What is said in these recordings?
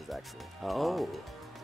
vanishes, actually. Oh. Um,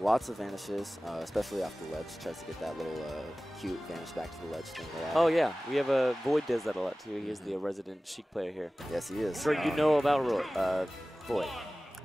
lots of vanishes, uh, especially off the ledge. Tries to get that little uh, cute vanish back to the ledge thing. Oh yeah, we have a Void does that a lot too. He is the Mhm. resident Sheik player here. Yes, he is. You Um, know about Ro uh, Void.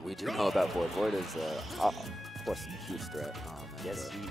We do know about Void. Void is, uh, of course, a huge threat. Um, Yes, uh, he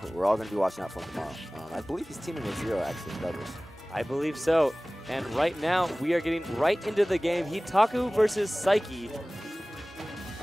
is. we're all going to be watching out for him tomorrow. Um, I believe he's teaming with Zero, actually, in doubles. I believe so. And right now, we are getting right into the game. Hitaku versus Saiki.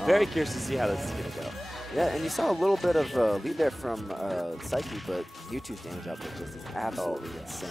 Very Um, curious to see how this is going to go. Yeah, and you saw a little bit of uh, lead there from uh, Saiki, but Mewtwo's damage output just is absolutely Oh, yeah. insane.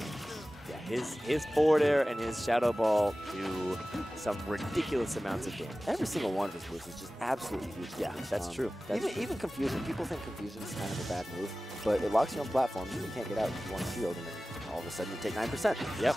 Yeah, his his forward air and his shadow ball do some ridiculous amounts of damage. Every single one of his moves is just absolutely huge. Yeah, that's true. That's even true. even confusion. People think confusion is kind of a bad move, but it locks you on platform. you can't get out if you want to shield, and then all of a sudden you take nine percent. Yep.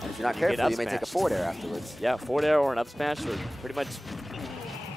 And if you're not You careful, you may take a forward air afterwards. Yeah, forward air or an up smash or pretty much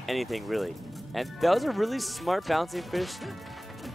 anything really. And that was a really smart bouncing fish.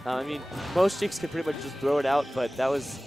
Uh, I mean, most chicks could pretty much just throw it out, but that was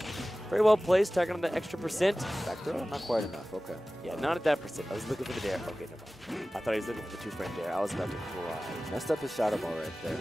very well placed, targeting the extra percent. Back throw, not quite enough. Okay. Yeah, not at that percent. I was looking for the dare. Okay, never mind. I thought he was looking for the two frame dare. I was about to cry. Messed up his shadow ball right there.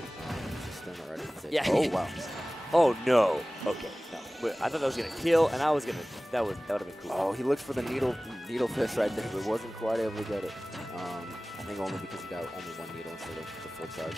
Just still not ready to take. Yeah. Oh wow. Oh no. Okay. No. Wait, I thought that was gonna kill, and I was gonna. That was that would have been cool. Oh, he looked for the needle needle fish right there, but wasn't quite able to get it. Um, I think only because he got only one needle instead of the full charge.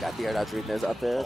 Got the air dodge read. There's up there.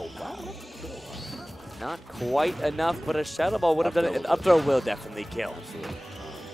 Not quite enough, but a shadow ball would have done it. An up throw will definitely kill. Absolutely.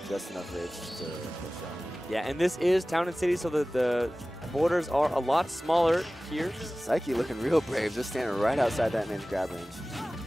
Just enough rage to push out. Yeah, and this is town and city, so the the borders are a lot smaller here. Saiki looking real brave, just standing right outside that man's grab range.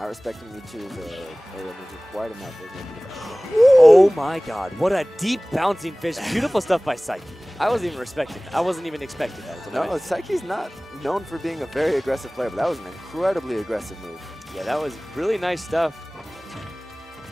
Not respecting Mewtwo's uh, aerial moves quite enough. There's no defense. Oh my god, what a deep bouncing fish. Beautiful stuff by Saiki. I wasn't even respecting I wasn't even expecting that. until No, now. Saiki's not known for being a very aggressive player, but that was an incredibly aggressive move. Yeah, that was really nice stuff.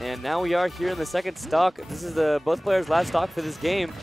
And now we are here in the second stock. This is the both players' last stock for this game.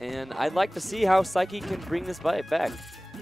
And I'd like to see how Saiki can bring this fight back.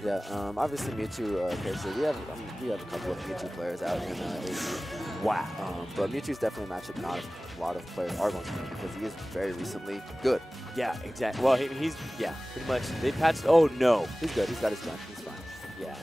Yeah, um, obviously Mewtwo. Uh, so we have um, we have a couple of Mewtwo players out in uh, AZ. Wow. Um, but Mewtwo's definitely a matchup not a lot of players are going to win because he is very recently good. Yeah, exactly. Well, he, he's, yeah, pretty much. They patched, oh no. He's good. He's got his gun. He's fine. Yeah.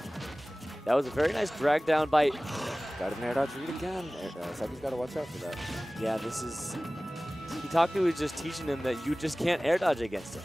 That was a very nice drag down by, Got an air dodge read again. Uh, Saiki's got to watch out for that. yeah, this is, Hitaku is just teaching him that you just can't air dodge against him.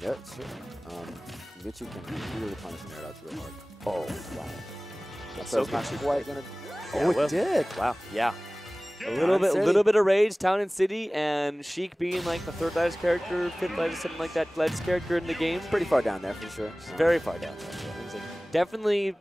Yeah, it's true. Um, Mewtwo can really punish an air dodge real hard. Oh, wow. That's so so not quite gonna. Yeah, oh, it well- did. Wow, yeah. A little Town bit, City. little bit of rage, Town and City, and Sheik being like the third lightest character, fifth lightest, something like that, lightest character in the game. Pretty far down there for sure. Very far down. there. It's like definitely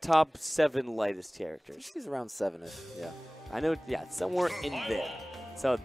top seven lightest characters. She's around seven-ish. Yeah. I know, yeah, somewhere in there. So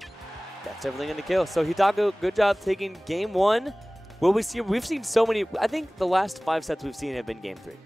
that's definitely going to kill. So Hitaku, good job taking game one. Will we see? We've seen so many. I think the last five sets we've seen have been game three.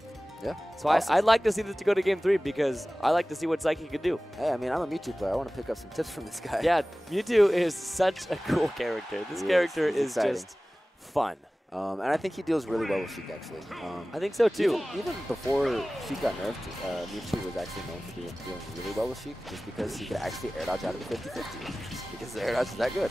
Yeah. So Awesome. I, I'd like to see this to go to game three because I like to see what Saiki could do. Hey, I mean, I'm a Mewtwo player. I want to pick up some tips from this guy. Yeah, Mewtwo is such a cool character. This He character He's is just fun. Um, and I think he deals really well with Sheik, actually. Um, I think so too. Even, even before Sheik got nerfed, uh, Mewtwo was actually known for doing, doing really well with Sheik just because he could actually air dodge out of the 50-50. Because the air dodge is that good.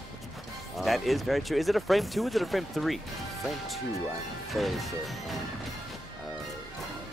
Um, That is very true. Is it a frame two? Is it a frame three? Frame 2, I'm fairly sure. Um, uh,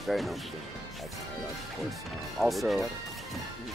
very known for excellent of course. Um, also,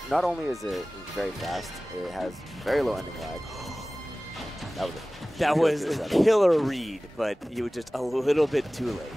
not only is it very fast, it has very low ending lag. That was a That was a killer read, but you were just a little bit too late.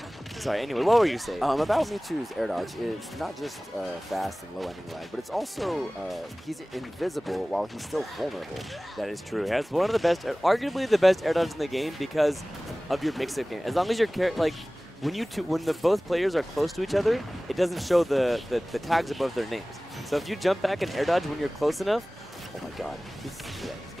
Sorry. Anyway, what were you saying? Um, about Mewtwo's air dodge, it's not just uh, fast and low ending lag, but it's also uh, he's invisible while he's still vulnerable. That is true. He has one of the best, arguably the best air dodge in the game because of your mix-up game. As long as you're char- like when you two, when the both players are close to each other, it doesn't show the, the the tags above their names. So if you jump back and air dodge when you're close enough, oh my god, He's, yeah, he's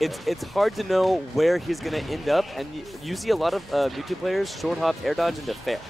it's it's hard to know where he's gonna end up. And you, you see a lot of uh, Mewtwo players short hop air dodge into fair,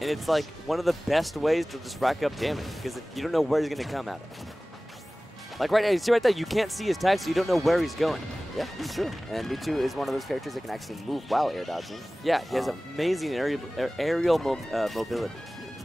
and it's like one of the best ways to just rack up damage because you don't know where he's gonna come out of. Like right now, you see right there, you can't see his tag, so you don't know where he's going. Yeah, it's true. And Mewtwo is one of those characters that can actually move while air dodging. Yeah, he has Um, amazing aerial, aerial mo uh, mobility.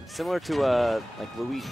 Similar to uh, like Luigi's.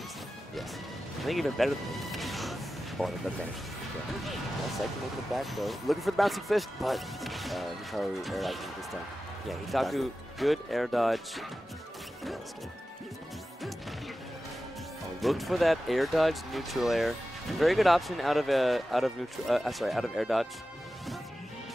Yes. I think even better than Luigi's. Oh, the finish. Well, Saiki making it back though. Looking for the bouncing fish, but uh, Hitaku air dodging this time. Yeah, Hitaku, good air dodge. Looked for that air dodge, neutral air. Very good option out of uh, out of neutral. Uh, sorry, out of air dodge.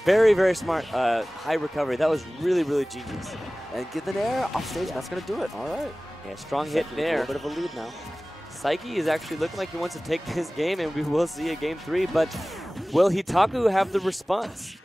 Very very smart. Uh, high recovery. That was really really genius. And get the air off stage. That's gonna do it. All right. Yeah, strong hit in A air. little bit of a lead now. Saiki is actually looking like he wants to take this game, and we will see a game three. But will Hitaku have the response?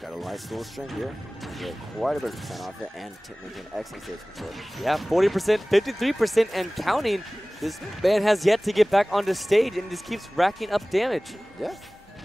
Got a nice little string here. Get quite a bit of percent off it and maintain excellent stage control. Yeah, 40%, 53%, and counting. This man has yet to get back onto stage and just keeps racking up damage. Yeah.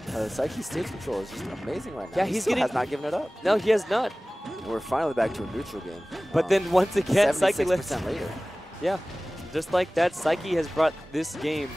Uh, Saiki's stage control is just amazing right now. Yeah, he he's still getting- has not given it up. No, he has not. And we're finally back to a neutral game. But Um, then once again, Saiki lifts. 76% later. Yeah, just like that, Saiki has brought this game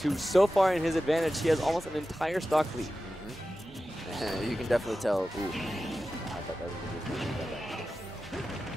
to so far in his advantage. He has almost an entire stock lead. you can definitely tell. Ooh.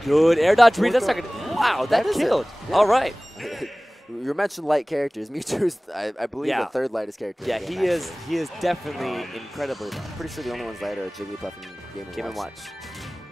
Good air dodge read. Not good. Wow, that, That killed. Yeah. All right. You mentioned light characters. Mewtwo's, I, I believe, Yeah. the third lightest character. Yeah, he game, is. actually. He is definitely incredibly low. Pretty sure the only ones lighter are Jigglypuff and Game and Game and Watch.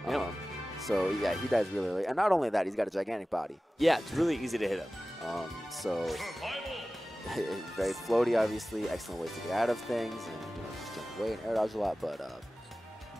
watch. Um, so yeah, he dies really early, and not only that, he's got a gigantic body. Yeah, it's really easy to hit him. Um, so very floaty, obviously. Excellent ways to get out of things, and you know, just jump away and air dodge a lot. But uh,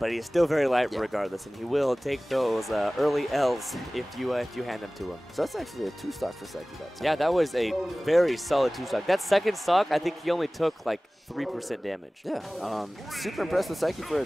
But he's still very light Yeah. regardless, and he will take those uh, early L's if you uh, if you hand them to him. so that's actually a two stock for Saiki. That time. Yeah, that was a very solid two stock. That second stock, I think he only took like three percent damage. Yeah, um, super impressed with Saiki for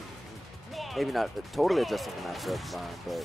maybe not totally adjusting the matchup, um, but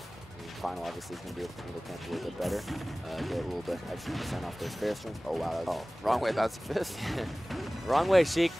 final obviously is going to be able to handle camp a little bit better, uh, get a little bit extra percent off those fair strings. Oh wow, was wrong way bouncy fist. Wrong way, Sheik.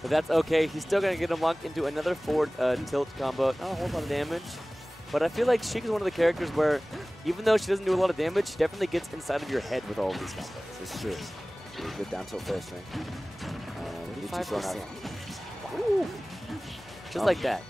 But that's okay. He's still going to get him locked into another forward uh, tilt combo. Not a whole lot of damage. But I feel like Sheik is one of the characters where, even though she doesn't do a lot of damage, she definitely gets inside of your head with all of these combos. It's true. Really good down tilt first, string. Uh, 35%. Just Um, like that.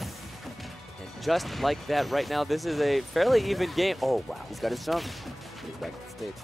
And just like that, right now, this is a fairly even game. Oh, wow. He's got his jump. He's back to the stage.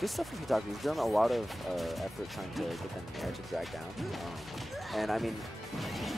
Good stuff from Hitaku. He's done a lot of uh, effort trying to get them air to drag down. Um, and I mean,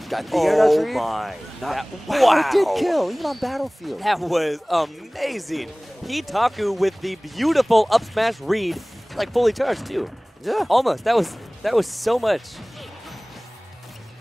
got the air dodge Oh, read. my. Not, That- wow, it did kill, even on Battlefield. That was amazing. Hitaku with the beautiful up smash read, like fully charged too. Yeah. Almost. That was that was so much.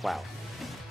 Wow.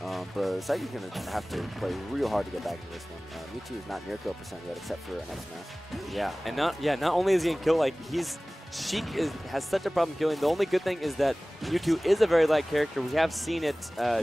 Um, but Saiki's going to have to play real hard to get back into this one. Uh, Mewtwo is not near kill percent yet, except for an up smash. Yeah, and not yeah. Not only is he in kill, like he's Sheik is has such a problem killing. The only good thing is that Mewtwo is a very light character. We have seen it. Uh,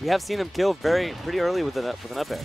we have seen him kill very pretty early with an up- with an up air.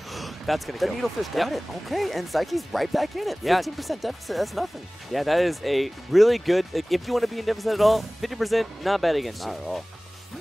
That's gonna The kill. Needlefish got Yep. it. Okay, and Saiki's right back in it. Yeah. 15% deficit, that's nothing. Yeah, that is a really good. like, If you want to be in deficit at all, 50% not bad against Not you. at all. You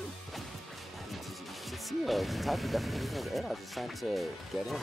can see uh, definitely using those air dodges, trying to get in.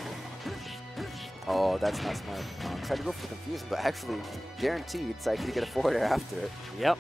Oh, that's not smart. Um, tried to go for confusion, but actually guaranteed Saiki to get a forward air after it. Yep.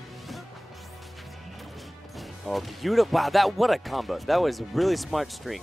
Oh, beautiful! Wow, that what a combo. That was a really smart string.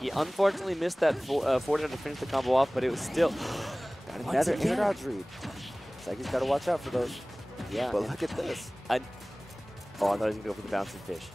He unfortunately missed that for, uh, forward air to finish the combo off, but it was still. Got another air dodge read. Saiki's got to watch out for those. Yeah. But look at this. I, oh, I thought he was gonna go for the bouncing fish.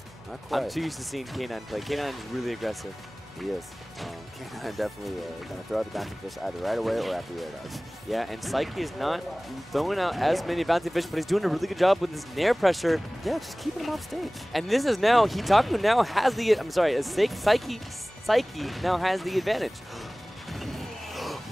I'm too used to seeing K9 play. K9 is really aggressive. He is. Um, K9 definitely uh, going to throw out the bouncing fish either right away or after the air dodge. Yeah, and Saiki is not throwing out as many bouncing fish, but he's doing a really good job with his nair pressure. Yeah, just keeping him off stage. And this is now Hitaku now has the. I'm sorry, Saiki Saiki Saiki now has the advantage.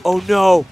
Oh no!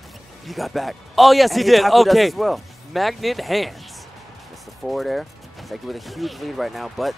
He got back. Oh yes, he did. Hitaku Okay, as well. magnet hands. It's the forward air. Saiki with a huge lead right now, but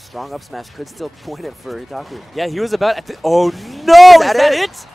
strong up smash could still point it for Hitaku. Yeah, he was about. At the, oh no! Is that that, it? it?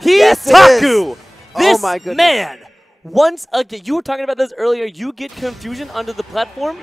Yes, it Hitaku! is. Oh my goodness. man. Once again, you were talking about this earlier. You get confusion onto the platform,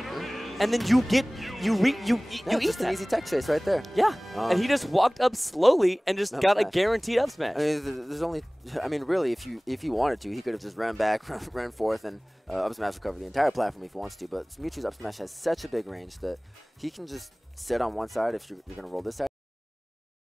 and then you get you re, you eat Yeah, you eat just an easy tech chase right there. Yeah, Um, and he just walked up slowly and just got a guaranteed up smash. I mean, there's only, I mean, really, if you if he wanted to, he could have just ran back, ran forth, and uh, up smash recover the entire platform if he wants to. But Mewtwo's up smash has such a big range that he can just sit on one side if you're, you're going to roll this side.